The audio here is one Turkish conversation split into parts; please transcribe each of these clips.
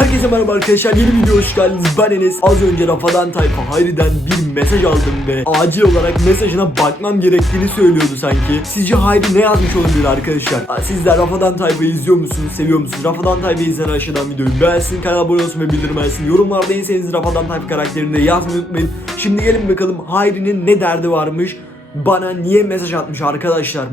Herkese merhaba arkadaşlar yeni video hoş geldiniz ben Enes Az önce Rafadan Tayfa Hayri'den bir mesaj aldım ve acil olarak mesajına bakmam gerektiğini söylüyordu sanki Sizce Hayri ne yazmış olabilir arkadaşlar? Sizler Rafadan Tayfa'yı izliyor musunuz, seviyor musunuz? Rafadan Tayfa'yı izleyen aşağıdan videoyu beğensin, kanala abone olsun ve bildirim açsın Yorumlarda en sevdiğiniz Rafadan Tayfa karakterini yazmayı unutmayın Şimdi gelin bakalım Hayri'nin ne derdi varmış Bana niye mesaj atmış arkadaşlar?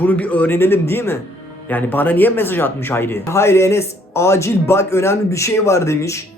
Bunu bir öğrenelim değil mi? Yani bana niye mesaj atmış Hayri? Hayri Enes acil bak önemli bir şey var demiş.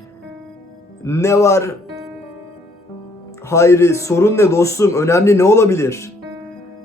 Ne var? Hayri sorun ne dostum? Önemli ne olabilir?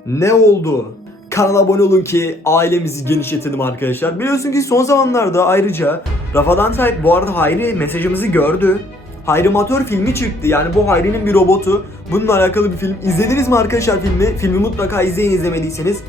Ne oldu? Kanala abone olun ki ailemizi genişletelim arkadaşlar. Biliyorsun ki son zamanlarda ayrıca Rafadan Tayyip bu arada Hayri mesajımızı gördü. Hayri Matör filmi çıktı. Yani bu Hayri'nin bir robotu. Bununla alakalı bir film. İzlediniz mi arkadaşlar filmi? Filmi mutlaka izleyin izlemediyseniz.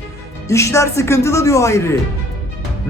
İşler sıkıntılı diyor Hayri.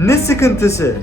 Ne sıkıntısı?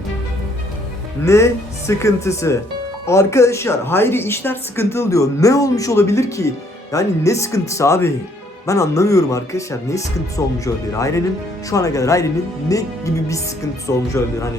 Ne sıkıntısı? Arkadaşlar Hayri işler sıkıntılı diyor. Ne olmuş olabilir ki? Yani ne sıkıntısı abi? Ben anlamıyorum arkadaşlar. Ne sıkıntısı olmuş olabilir? Hayri'nin şu ana kadar Hayri'nin ne gibi bir sıkıntısı olmuş olabilir? Hani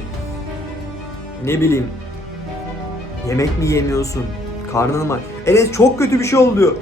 ne bileyim. Yemek mi yemiyorsun? Karnın var. Enes çok kötü bir şey oldu.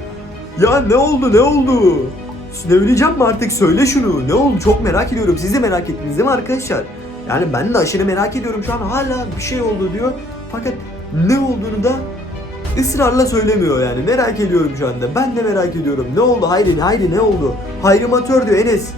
Ya ne oldu ne oldu? Söyleyeceğim mi artık söyle şunu. Ne oldu çok merak ediyorum. Siz de merak ettiniz değil mi arkadaşlar? Yani ben de aşırı merak ediyorum şu an hala bir şey oldu diyor. Fakat ne olduğunu da ısrarla söylemiyor yani. Merak ediyorum şu anda. Ben de merak ediyorum. Ne oldu Hayri? Hayri ne oldu? Hayri Matör diyor Enes.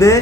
Ne?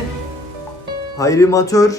Hayri Matör.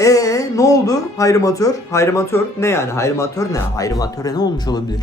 Ee ne oldu? Hayrimatör. Hayrimatör ne yani? Hayrimatör ne? Hayrimatöre ne olmuş olabilir?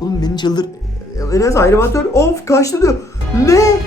Oğlum beni çıldır... Enes hayrimatör of kaçtı diyor. Ne?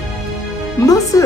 Nasıl?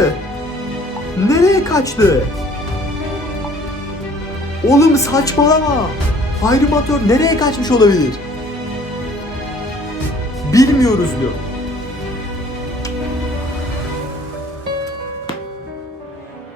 Nereye kaçtı? Oğlum saçmalama. Hayrimatör nereye kaçmış olabilir? Bilmiyoruz diyor.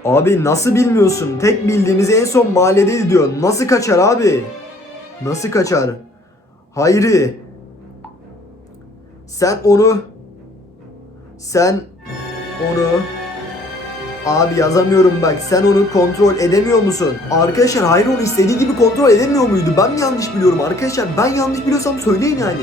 Abi nasıl bilmiyorsun? Tek bildiğimiz en son mahalledeydi diyor. Nasıl kaçar abi? Nasıl kaçar? Hayri. Sen onu sen onu Abi yazamıyorum bak sen onu kontrol edemiyor musun? Arkadaşlar Hayri onu istediği gibi kontrol edemiyor muydu? Ben mi yanlış biliyorum arkadaşlar? Ben yanlış biliyorsam söyleyin yani.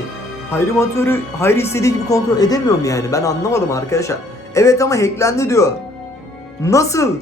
Hayri motoru Hayri istediği gibi kontrol edemiyor mu yani? Ben anlamadım arkadaşlar. Evet ama hacklendi diyor. Nasıl?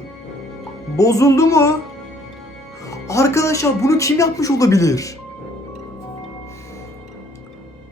Bozuldu mu? Arkadaşlar bunu kim yapmış olabilir?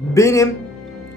Benim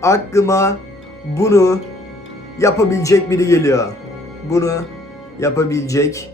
aklıma bunu yapabilecek biri geliyor. Bunu yapabilecek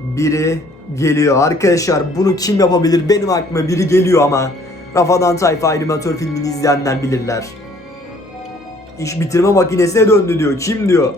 biri geliyor. Arkadaşlar bunu kim yapabilir? Benim aklıma biri geliyor ama Rafadan Tayfa animatör filmini izleyenler bilirler. İş bitirme makinesine döndü diyor. Kim diyor?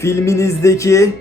filminizdeki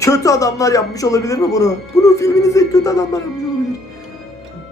kötü adamlar yapmış olabilir mi bunu? Bunu filminizdeki kötü adamlar yapmış olabilir.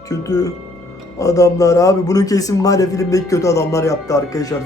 Kötü adamlar abi bunu kesin var ya filmdeki kötü adamlar yaptı arkadaşlar.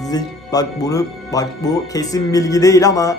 Bak bunu bak bu kesin bilgi değil ama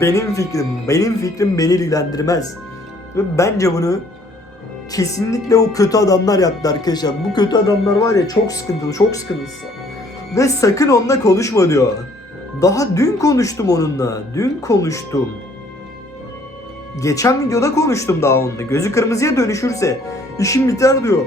benim fikrim benim fikrim beni ilgilendirmez. Ve bence bunu kesinlikle o kötü adamlar yaptı arkadaşlar. Bu kötü adamlar var ya çok sıkıntılı çok sıkıntılı. Ve sakın onunla konuşma diyor. Daha dün konuştum onunla. Dün konuştum. Geçen videoda konuştum daha onunla. Gözü kırmızıya dönüşürse işim biter diyor.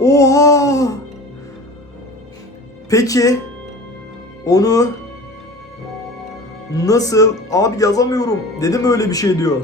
Oha! Peki onu nasıl abi yazamıyorum dedim öyle bir şey diyor.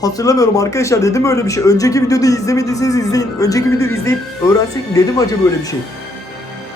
Hatırlamıyorum arkadaşlar dedim öyle bir şey. Önceki videoda izlemediyseniz izleyin. Önceki videoyu izleyip öğrensek dedim acaba öyle bir şey.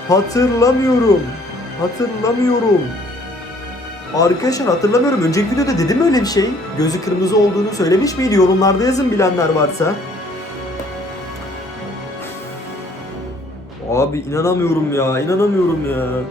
Hatırlamıyorum. Hatırlamıyorum. Arkadaşlar hatırlamıyorum. Önceki videoda dedim öyle bir şey. Gözü kırmızı olduğunu söylemiş miydi? Yorumlarda yazın bilenler varsa. Abi inanamıyorum ya. inanamıyorum ya.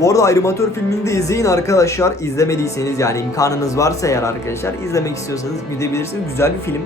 Bu arada Ayrımatör filmini de izleyin arkadaşlar. İzlemediyseniz yani imkanınız varsa eğer arkadaşlar izlemek istiyorsanız gidebilirsiniz. Güzel bir film.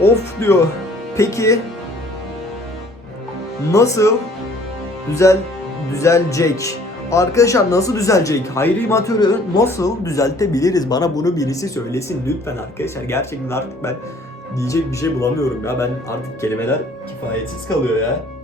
Of diyor. Peki nasıl düzel düzelecek? Arkadaşlar nasıl düzelecek? Hayri matörü nasıl düzeltebiliriz? Bana bunu birisi söylesin lütfen arkadaşlar. Gerçekten artık ben diyecek bir şey bulamıyorum ya. Ben artık kelimeler kifayetsiz kalıyor ya.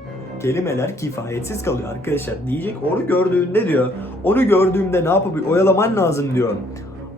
Kelimeler kifayetsiz kalıyor arkadaşlar. Diyecek onu gördüğünde diyor. Onu gördüğümde ne yapabilir? Oyalaman lazım diyor.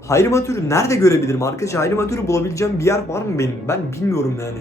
Hayri Matür'ü nerede görebilirim arkadaşlar? Hayri Matür'ü bulabileceğim bir yer var mı benim? Ben bilmiyorum yani.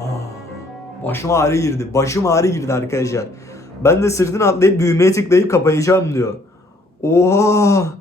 Aa, başım ağrı girdi. Başım ağrı girdi arkadaşlar. Ben de sırtını atlayıp düğmeye tıklayıp kapayacağım diyor. Oha!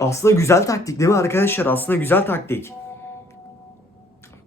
Aslında güzel taktik değil mi arkadaşlar? Aslında güzel taktik.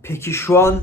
Peki şu an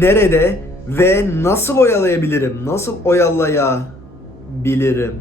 nerede ve nasıl oyalayabilirim? Nasıl oyalayabilirim?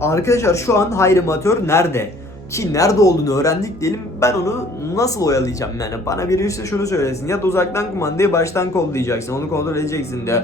Arkadaşlar şu an Hayri Matör nerede? Ki nerede olduğunu öğrendik diyelim. Ben onu nasıl oyalayacağım? Yani bana birisi şunu söylesin. Ya da uzaktan kumandayı baştan kodlayacaksın. Onu kontrol edeceksin de.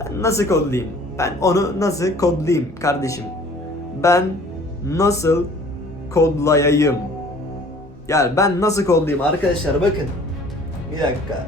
Ben nasıl kodlayayım? Ben onu nasıl kodlayayım kardeşim? Ben nasıl kodlayayım? Yani ben nasıl kodlayayım? Arkadaşlar bakın. Bir dakika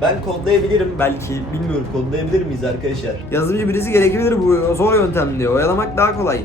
ben kodlayabilirim belki. Bilmiyorum kodlayabilir miyiz arkadaşlar? Yazılımcı birisi gerekebilir bu zor yöntem diyor. Oyalamak daha kolay.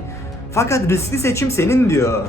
Fakat riskli seçim senin diyor.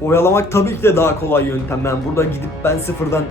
Oyalamak tabii ki de daha kolay yöntem. Ben burada gidip ben sıfırdan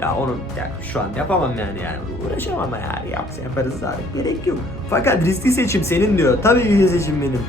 ya onu ya şu an yapamam yani yani uğraşamam ama yani yapsa yaparız da gerek yok. Fakat riskli seçim senin diyor. Tabii ki seçim benim.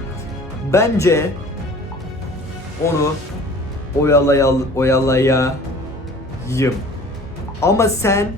Bence onu oyalayal oyalayayım. Ama sen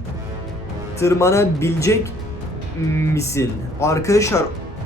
tırmanabilecek misin? Arkadaşlar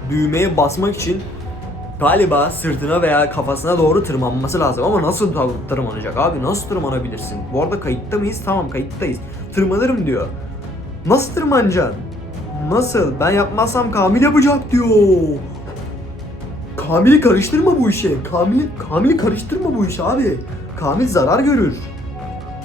düğmeye basmak için galiba sırtına veya kafasına doğru tırmanması lazım. Ama nasıl tırmanacak abi? Nasıl tırmanabilirsin? Bu arada kayıtta mıyız? Tamam kayıttayız. Tırmanırım diyor. Nasıl tırmanacaksın? Nasıl? Ben yapmazsam Kamil yapacak diyor. Kamil'i karıştırma bu işe. Kamil Kamil'i karıştırma bu işe abi. Kamil zarar görür.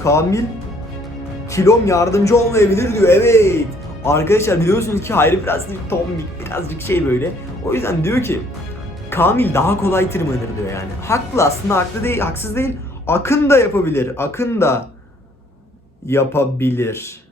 Kamil kilom yardımcı olmayabilir diyor. Evet. Arkadaşlar biliyorsunuz ki Hayri birazcık tombik, birazcık şey böyle. O yüzden diyor ki Kamil daha kolay tırmanır diyor yani. Haklı aslında haklı değil, haksız değil. Akın da yapabilir. Akın da yapabilir.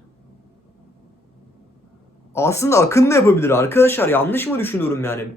Aslında Akın da yapabilir arkadaşlar. Yanlış mı düşünüyorum yani?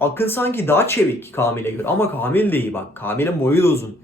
Akın sanki daha çevik Kamil'e göre. Ama Kamil de iyi bak. Kamil'in boyu da uzun.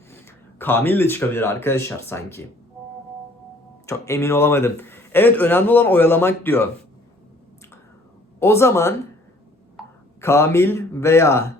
Kamil de çıkabilir arkadaşlar sanki. Çok emin olamadım. Evet önemli olan oyalamak diyor. O zaman Kamil veya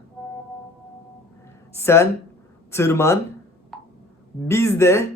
sen tırman biz de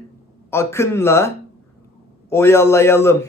Akın'la oyalayalım.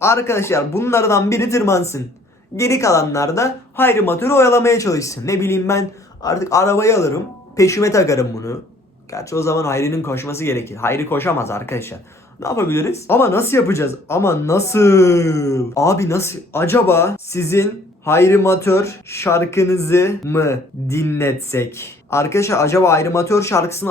Arkadaşlar bunlardan biri tırmansın. Geri kalanlar da Hayri Matör'ü oyalamaya çalışsın. Ne bileyim ben artık arabayı alırım. Peşime takarım bunu. Gerçi o zaman Hayri'nin koşması gerekir. Hayri koşamaz arkadaşlar. Ne yapabiliriz? Ama nasıl yapacağız? Ama nasıl? Abi nasıl? Acaba sizin Hayri Matör şarkınızı mı dinletsek? Arkadaşlar acaba Hayri Matör şarkısını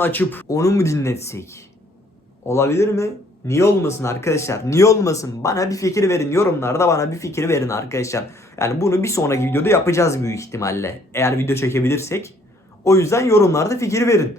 açıp onu mu dinletsek? Olabilir mi? Niye olmasın arkadaşlar? Niye olmasın? Bana bir fikir verin. Yorumlarda bana bir fikir verin arkadaşlar. Yani bunu bir sonraki videoda yapacağız büyük ihtimalle. Eğer video çekebilirsek. O yüzden yorumlarda fikir verin.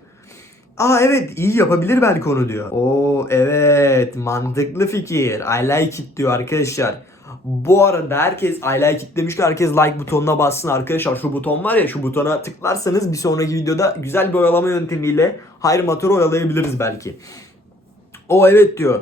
Aa evet iyi yapabilir belki onu diyor. Oo evet mantıklı fikir. I like it diyor arkadaşlar. Bu arada herkes I like it demiş ki herkes like butonuna bassın arkadaşlar. Şu buton var ya şu butona tıklarsanız bir sonraki videoda güzel bir oyalama yöntemiyle Hayır Motor'u oyalayabiliriz belki. O evet diyor.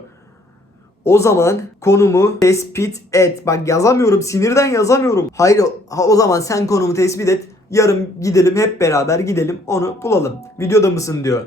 O zaman konumu tespit et. Bak yazamıyorum sinirden yazamıyorum. Hayır ha, o zaman sen konumu tespit et. Yarın gidelim hep beraber gidelim onu bulalım. Videoda mısın diyor.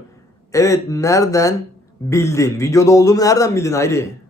Evet nereden bildin? Videoda olduğumu nereden bildin Hayri?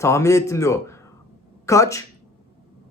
Tahmin ettim diyor. Kaç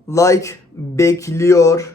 like bekliyorsun?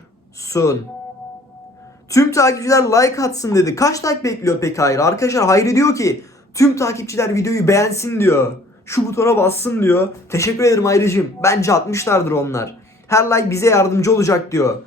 Tüm takipçiler like atsın dedi. Kaç like bekliyor peki Hayri? Arkadaşlar Hayri diyor ki tüm takipçiler videoyu beğensin diyor. Şu butona bassın diyor. Teşekkür ederim Hayricim. Bence atmışlardır onlar. Her like bize yardımcı olacak diyor.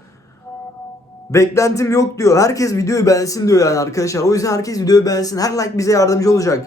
Beklentim yok diyor. Herkes videoyu beğensin diyor yani arkadaşlar. O yüzden herkes videoyu beğensin. Her like bize yardımcı olacak.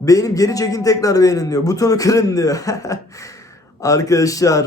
Beğenim geri çekin tekrar beğenin diyor. Butonu kırın diyor. arkadaşlar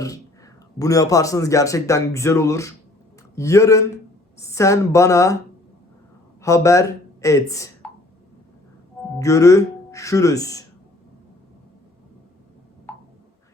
bunu yaparsanız gerçekten güzel olur. Yarın sen bana haber et. Görüşürüz.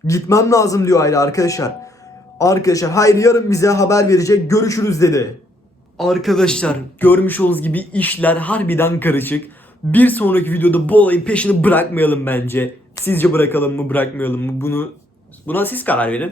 Gitmem lazım diyor Hayri arkadaşlar. Arkadaşlar Hayri yarın bize haber verecek. Görüşürüz dedi. Arkadaşlar görmüş olduğunuz gibi işler harbiden karışık. Bir sonraki videoda bu olayın peşini bırakmayalım bence. Sizce bırakalım mı bırakmayalım mı bunu buna siz karar verin.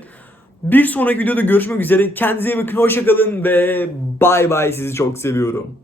Bir sonraki videoda görüşmek üzere. Kendinize iyi bakın. Hoşçakalın ve bay bay. Sizi çok seviyorum.